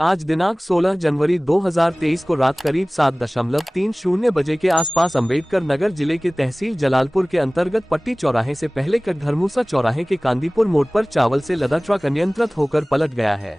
आज दिनांक 16 जनवरी 2023 को रात करीब सात दशमलव तीन शून्य बजे के आसपास अंबेडकर नगर ज़िले के तहसील जलालपुर के अंतर्गत पट्टी चौराहे से पहले कटघरमूसा चौराहे के कांदीपुर मोड़ पर चावल से लदा ट्रक अनियंत्रित होकर पलट गया है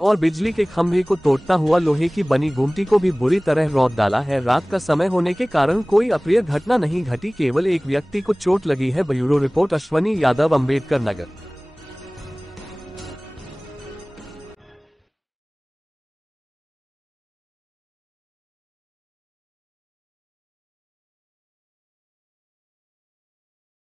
और बिजली के खंभे को तोड़ता हुआ लोहे की बनी गुमटी को भी बुरी तरह रौद डाला है। रात का समय होने के कारण कोई अप्रिय घटना नहीं घटी, केवल एक व्यक्ति को चोट लगी है, ब्यूरो रिपोर्ट, अश्वनी यादव अंबेडकर नगर।